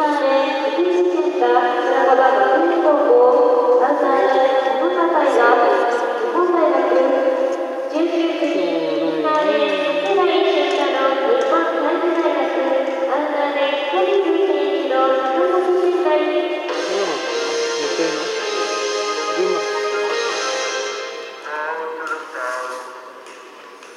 福井県から白樺学園高校3歳生の方が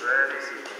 Israelis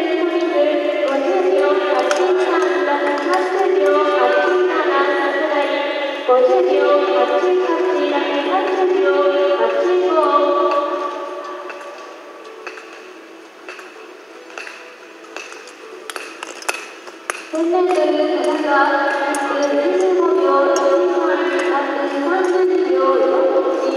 동생들은 가장 가 같은 생활을 받은 사람들이요. 역시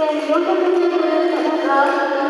Senhor, que eu tenho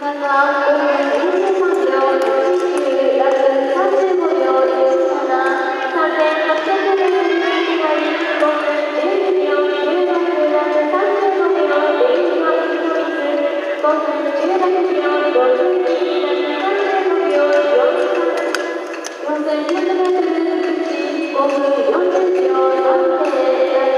Hallelujah.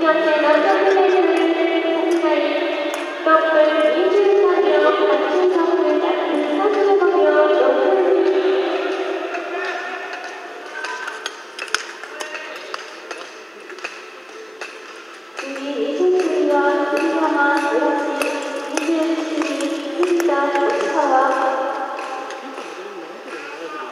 Gracias.